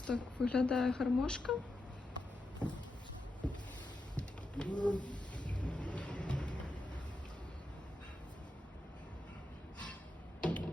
Ось так виглядає гармошка.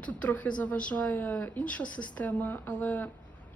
Тут трохи заважає інша система, але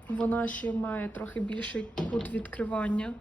вона ще має трохи більший кут відкривання.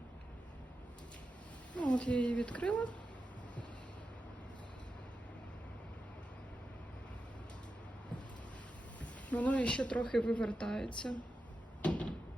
Ну, от я її відкрила. Воно ще трохи вивертається.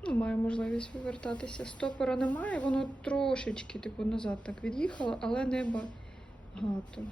Ну, маю можливість вивертатися. Стопора немає, воно трошечки, типу, назад так від'їхало, але не багато.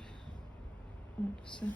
От все.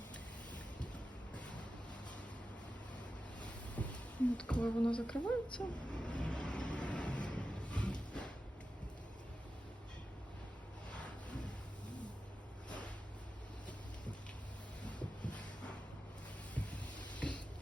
От коли воно закривається.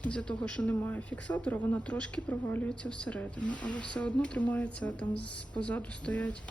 З-за того, що немає фіксатора, вона трошки провалюється всередину, але все одно тримається, там позаду стоять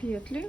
петлі.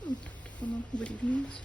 Тут вона вирівнюється.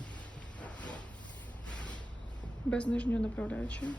Без нижньої направляючої.